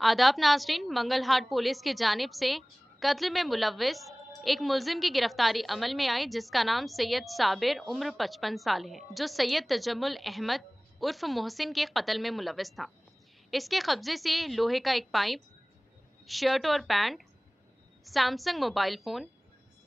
आदाब नाजरीन मंगलहाट पुलिस की जानब से कत्ल में मुलविस एक मुलजिम की गिरफ्तारी अमल में आई, जिसका नाम सैयद साबिर उम्र 55 साल है, जो सैयद तजमुल अहमद उर्फ़ मोहसिन के कत्ल में मुलविस था। इसके कब्जे से लोहे का एक पाइप, शर्ट और pant, Samsung mobile phone,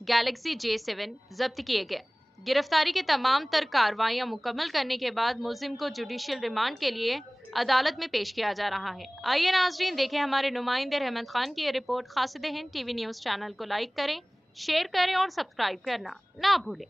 Galaxy J seven जब्त किए गए। गिरफ्तारी के तमाम तर कार्रवाइयाँ मुकम्मल करने के बाद मुलिम को जुडिशियल रिमांड के लिए अदालत में पेश किया जा रहा है। आइए नाजरीन, देखें हमारे नुमाइंदे रहमत खान की रिपोर्ट खासद हिंद टीवी न्यूज़ चैनल को लाइक करें, शेयर करें और सब्सक्राइब करना ना भूलें।